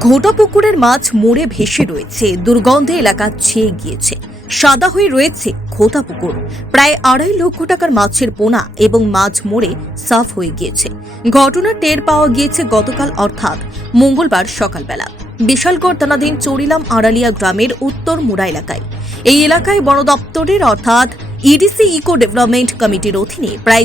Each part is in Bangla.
ঘোটা পুকুরের মাছ মরে ভেসে রয়েছে। দুর্গন্ধে এলাকা ছেয়ে গিয়েছে। সাদা হয়ে রয়েছে খোতা পুকুর। প্রায় আড়াই লক্ষ টাকার মাছের পোনা এবং মাছ মরে সাফ হয়ে গিয়েছে। ঘটনা টের পাওয়া গিয়েছে গতকাল অর্থাৎ মঙ্গলবার সকালবেলা। বিশালগড় থানাধীন চড়িলাম আড়ালিয়া গ্রামের উত্তর মুড়া এলাকায়। এই এলাকায় বন দপ্তরের অর্থাৎ ইডিসি ইকো ডেভেলপমেন্ট কমিটির অধীনে প্রায়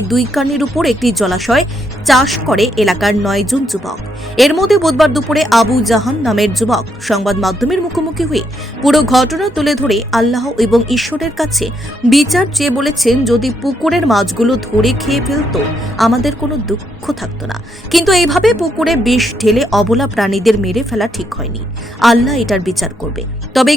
দুই কানের উপর একটি জলাশয় চাষ করে এলাকার নয় জন যুবক। এর মধ্যে বুধবার দুপুরে আবু জাহান নামের যুবক সংবাদ মাধ্যমের মুখোমুখি হয়ে পুরো ঘটনা তুলে ধরে আল্লাহ এবং ঈশ্বরের কাছে বিচার চেয়ে বলেছেন, যদি পুকুরের মাছগুলো ধরে খেয়ে ফেলতো, আমাদের কোনো দুঃখ থাকতো না। কিন্তু এইভাবে পুকুরে বিষ ঢেলে অবলা প্রাণীদের মেরে ফেলা ঠিক হয়নি। আল্লাহ এটার বিচার করবে। তবে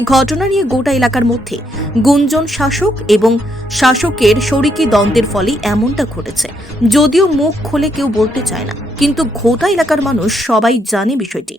ঘটনা নিয়ে গোটা এলাকার মধ্যে গুঞ্জন শাসক এবং শাসকের শরিকি দ্বন্দ্বের ফলেই এমনটা ঘটেছে। যদিও মুখ খুলে কেউ বলতে চায় না কিন্তু ঘোটা এলাকার মানুষ সবাই জানে বিষয়টি।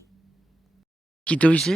কি তো হয়েছে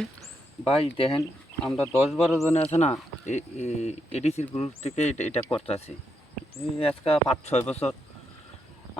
ভাই দেখেন আমরা দশ বারো জনে আছে না এডিসির গ্রুপ থেকে এটা এটা করতেছি। আজকে পাঁচ ছয় বছর।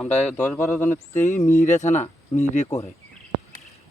আমরা দশ বারো জনেতেই মির আছে না মিরে করে।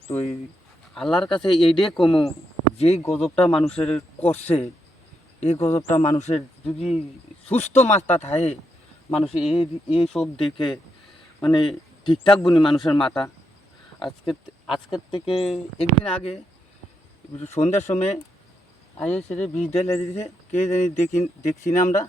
তো এই আল্লাহর কাছে এইটাই কমো যে গজবটা মানুষের করছে এই গজবটা মানুষের যদি সুস্থ মাছটা থাকে মানুষ এই এই সব দেখে মানে ঠিকঠাক বুনি মানুষের মাথা। আজকে আজকের থেকে একদিন আগে সন্ধ্যার সময় আইয়া সেটা বীজ ঢেলে দিয়েছে কে জানি দেখি দেখছি না আমরা।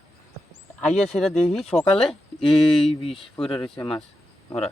আইয়া সেটা দেখি সকালে এই বিষ পড়ে রয়েছে মাছ ওরা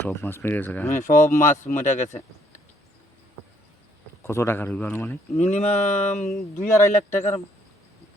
সব মাছ মেরে গেছে। মানে সব মাছ মরে গেছে। কত টাকা আনুমানিক? মিনিমাম দুই আড়াই লাখ টাকার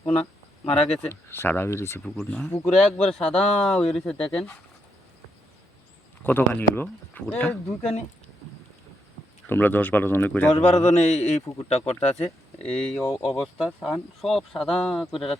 পোনা মারা গেছে। সাদা বেরিয়েছে পুকুর না? পুকুরে একবারে সাদা দেখেন। কতখানি হইব পুকুরটা? দুইখানি। তোমরা দশ বারো জনে করে দশ বারো জনে এই- পুকুরটা করতে আছে। এই অবস্থা সান সব সাদা করে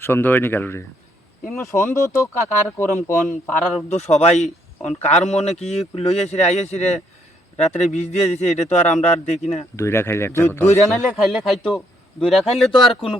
সন্দেহ হয়নি কারোরে? এমনি সন্দেহ তো কার করম কোন? পাড়ার তো সবাই। কার মনে কি লইয়াছি রে আইয়াছি রে রাত্রে বীজ দিয়ে দিছে এটা তো আর আমরা আর দেখি না। দইরা খাইলে দইরা নাইলে খাইলে খাইতো। দইরা খাইলে তো আর কোনো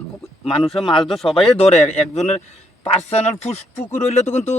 মানুষের মাছ তো সবাই ধরে একজনের পার্সোনাল পুকুর হইলে তো কিন্তু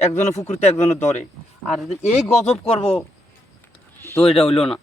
একজনের পুকুরতে একজনের ধরে। আর এই গজব করব তো এটা হইল না।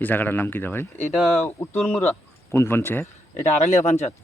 এই জায়গাটার নাম কি দা ভাই? এটা উত্তরমুরা কোন পঞ্চায়েত? এটা আড়ালিয়া পঞ্চায়েত।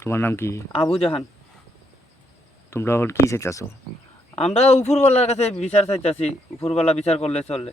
তোমার নাম কি? আবু জাহান। তোমরা হল কি চাইতেছো? আমরা উপরওয়ালার কাছে বিচার চাইতেছি উপরওয়ালা বিচার করলে চললে।